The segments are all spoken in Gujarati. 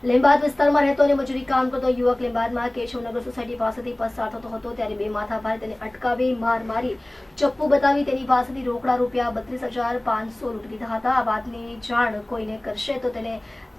લીંબાદ વિસ્તારમાં રહેતો અને મજૂરી કામ કરતો યુવક લીંબાદમાં કેશવનગર સોસાયટી પાસેથી પસાર થતો હતો ત્યારે બે માથાભારે તેને અટકાવી માર મારી ચપ્પુ બતાવી તેની પાસેથી રોકડા રૂપિયા બત્રીસ હજાર પાંચસો લૂંટી લીધા હતા. આ વાતની જાણ કોઈને કરશે તો તેને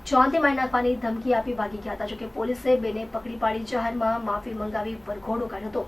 જાનથી મારી નાખવાની ધમકી આપી ભાગી ગયા હતા. જોકે પોલીસે બેને પકડી પાડી જાહેરમાં માફી મંગાવી પરઘોડો કાઢ્યો હતો.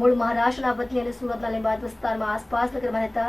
મૂળ મહારાષ્ટ્રના વતની અને સુરતના લીંબાદ વિસ્તારમાં આસપાસ નગરમાં રહેતા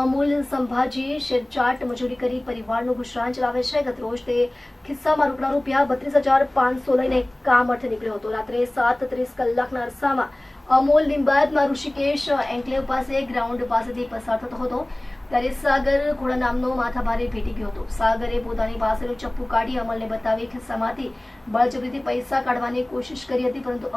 અમૂલ સંભાજી શેરચાટ મજૂરી કરી પરિવારનું ગુજરાન ચલાવે છે. ગત રોજ તે ખિસ્સામાં રોકડા રૂપિયા બત્રીસ હજાર પાંચસો લઈને કામ અર્થે નીકળ્યો હતો. રાત્રે સાત ત્રીસ કલાકના અરસામાં અમૂલ લીંબાદમાં ઋષિકેશ એન્કલેવ પાસે ગ્રાઉન્ડ પાસેથી પસાર થતો હતો. ત્યારે સાગર ઘોડા નામનો માથાભારે ભેટી ગયો હતો. સાગરે પોતાની પાસેનું ચપ્પુ કાઢી અમલને બતાવી ખિસ્સામાંથી બળજબરીથી પૈસા કાઢવાની કોશિશ કરી હતી, પરંતુ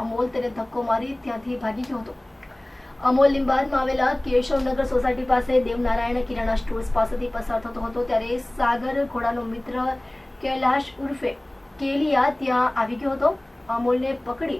અમોલ તેને ધક્કો મારી ત્યાંથી ભાગી ગયો હતો. અમોલ લીંબાદમાં આવેલા કેશવનગર સોસાયટી પાસે દેવનારાયણ કિરાણા સ્ટોર્સ પાસેથી પસાર થતો હતો, ત્યારે સાગર ઘોડાનો મિત્ર કૈલાશ ઉર્ફે કેલિયા ત્યાં આવી ગયો હતો. અમોલને પકડી.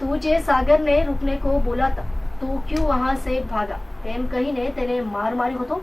તું જે સાગરને રૂપને કો બોલાતા તું ક્યુ વહાં સે ભાગા તેમ કહીને તેને માર માર્યો હતો.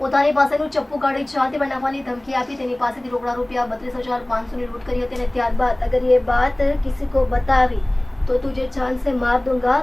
પોતાની પાસેનું ચપ્પુ કાઢી છાતી બનાવવાની ધમકી આપી તેની પાસેથી રોકડા રૂપિયા બત્રીસ હજાર પાંચસોની લૂંટ કરી હતી અને ત્યારબાદ અગર એ વાત કિસી કો બતાવી, તો તું જે જાન સે માર દુંગા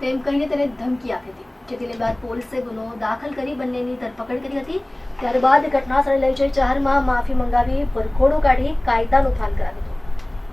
તેમ કહીને તેને ધમકી આપી હતી. જેથી બાદ પોલીસે ગુનો દાખલ કરી બંનેની ધરપકડ કરી હતી. ત્યારબાદ ઘટના સ્થળે લઈ જઈ જાહેરમાં માફી મંગાવી વરખોડો કાઢી કાયદાનું થાન કરાવ્યું.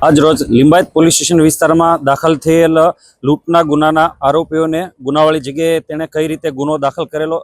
હતું આજ રોજ લિંબાયત પોલીસ સ્ટેશન વિસ્તારમાં દાખલ થયેલ લૂંટના ગુનાના આરોપીઓને ગુનાવાળી જગ્યાએ તેણે કઈ રીતે ગુનો દાખલ કરેલો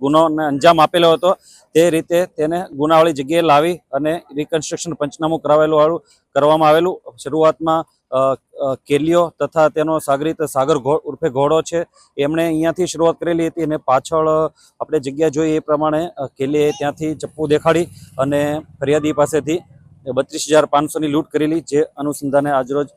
ગુનોને અંજામ આપેલો હતો તે રીતે તેને ગુનાવાળી જગ્યાએ લાવી અને રિકન્સ્ટ્રક્શન પંચનામું કરાવેલું વાળું કરવામાં આવેલું. શરૂઆતમાં કેલિયો તથા તેનો સાગરીત સાગર ઉર્ફે ઘોડો છે, એમણે અહીંયાથી શરૂઆત કરેલી હતી અને પાછળ આપણે જગ્યા જોઈએ એ પ્રમાણે કેલીએ ત્યાંથી ચપ્પુ દેખાડી અને ફરિયાદી પાસેથી બત્રીસ હજાર પાંચસોની લૂંટ કરેલી જે અનુસંધાને આજરોજ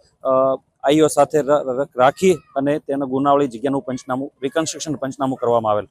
આઈઓ સાથે રાખી અને તેના ગુનાવાળી જગ્યાનું પંચનામું રિકન્સ્ટ્રક્શન પંચનામું કરવામાં આવેલ.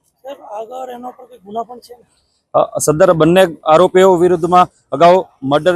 સદર બંને આરોપીઓ વિરુદ્ધમાં અગાઉ મર્ડર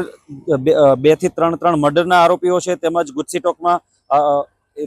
બેથી ત્રણ ત્રણ મર્ડરના આરોપીઓ છે તેમજ ગુસ્સી ટોકમાં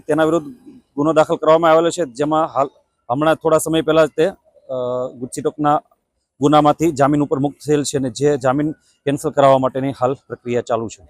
તેના વિરુદ્ધ ગુનો દાખલ કરવામાં આવેલો છે જેમાં હાલ હમણાં થોડા સમય પહેલા જ તે ગુસ્સી ટોકના ગુનામાંથી જામીન ઉપર મુક્ત થયેલ છે અને જે જામીન કેન્સલ કરાવવા માટેની હાલ પ્રક્રિયા ચાલુ છે.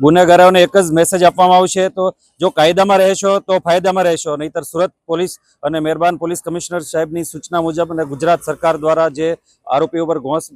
ગુનેગારોને એક જ મેસેજ આપવામાં આવશે તો જો કાયદામાં રહેશો તો ફાયદામાં રહેશો, નહીતર સુરત પોલીસ અને મહેરબાન પોલીસ કમિશનર સાહેબની સૂચના મુજબ અને ગુજરાત સરકાર દ્વારા જે આરોપીઓ પર ઘોંસ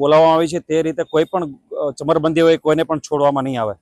બોલાવવામાં આવી છે તે રીતે કોઈ પણ ચમરબંધી હોય કોઈને પણ છોડવામાં નહીં આવે.